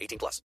18 plus.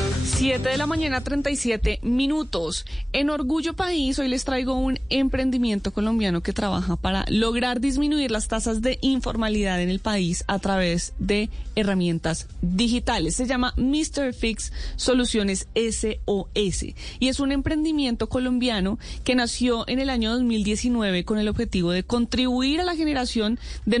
7 de la mañana, 37 minutos. En Orgullo País, hoy les traigo un emprendimiento colombiano que trabaja para lograr disminuir las tasas de informalidad en el país a través de herramientas digitales. Se llama Mr. Fix Soluciones SOS y es un emprendimiento colombiano que nació en el año 2019 con el objetivo de contribuir a la generación de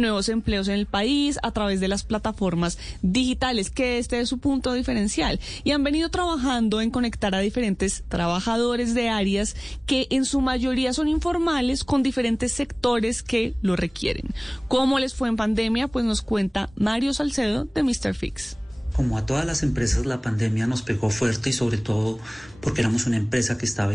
nuevos empleos en el país a través de las plataformas digitales, que este es su punto diferencial. Y han venido trabajando en conectar a diferentes trabajadores de áreas que en su mayoría son informales con diferentes sectores que lo requieren. ¿Cómo les fue en pandemia? Pues nos cuenta Mario Salcedo de Mr. Fix. Como a todas las empresas, la pandemia nos pegó fuerte y sobre todo porque éramos una empresa que estaba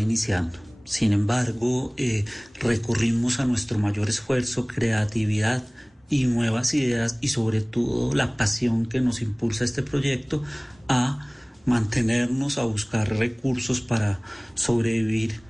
iniciando. Sin embargo, eh, recurrimos a nuestro mayor esfuerzo, creatividad y nuevas ideas y sobre todo la pasión que nos impulsa este proyecto a mantenernos, a buscar recursos para sobrevivir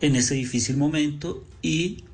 en ese difícil momento y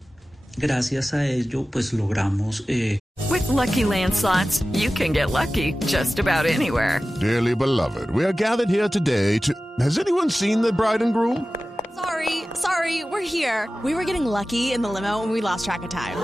gracias a ello pues logramos... Eh... With lucky landslots, you can get lucky just about anywhere. Dearly beloved, we are gathered here today to... Has anyone seen the bride and groom? Sorry, sorry, we're here. We were getting lucky in the limo and we lost track of time.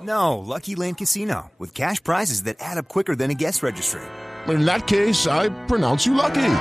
No, Lucky Land Casino, with cash prizes that add up quicker than a guest registry. In that case, I pronounce you lucky.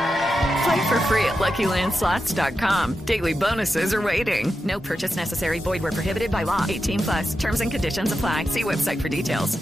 Play for free at LuckyLandSlots.com. Daily bonuses are waiting. No purchase necessary. Void where prohibited by law. 18 plus. Terms and conditions apply. See website for details.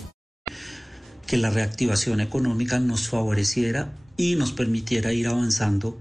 Que la reactivación económica nos favoreciera y nos permitiera ir avanzando,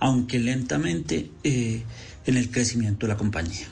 aunque lentamente, eh, en el crecimiento de la compañía.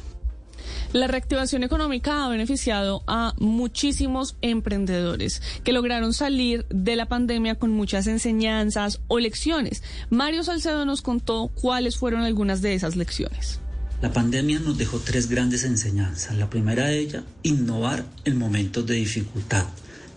La reactivación económica ha beneficiado a muchísimos emprendedores que lograron salir de la pandemia con muchas enseñanzas o lecciones. Mario Salcedo nos contó cuáles fueron algunas de esas lecciones. La pandemia nos dejó tres grandes enseñanzas. La primera de ellas, innovar en momentos de dificultad.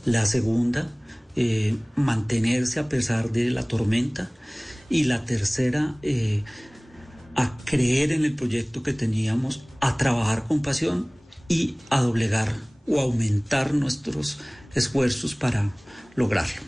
La segunda, eh, mantenerse a pesar de la tormenta. Y la tercera, eh, a creer en el proyecto que teníamos, a trabajar con pasión y a doblegar o aumentar nuestros esfuerzos para lograrlo.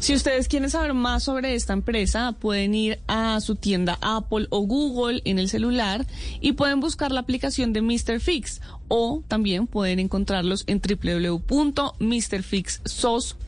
Si ustedes quieren saber más sobre esta empresa, pueden ir a su tienda Apple o Google en el celular y pueden buscar la aplicación de Mr. Fix o también pueden encontrarlos en www.mrfixsos.com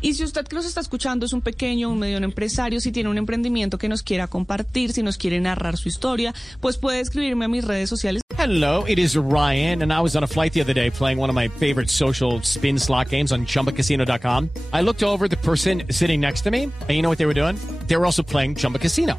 y si usted que nos está escuchando es un pequeño, un mediano empresario, si tiene un emprendimiento que nos quiera compartir, si nos quiere narrar su historia, pues puede escribirme a mis redes sociales. Hello, it is Ryan, and I was on a flight the other day playing one of my favorite social spin slot games on chumbacasino.com. I looked over the person sitting next to me, and you know what they were doing? They were also playing Chumba Casino.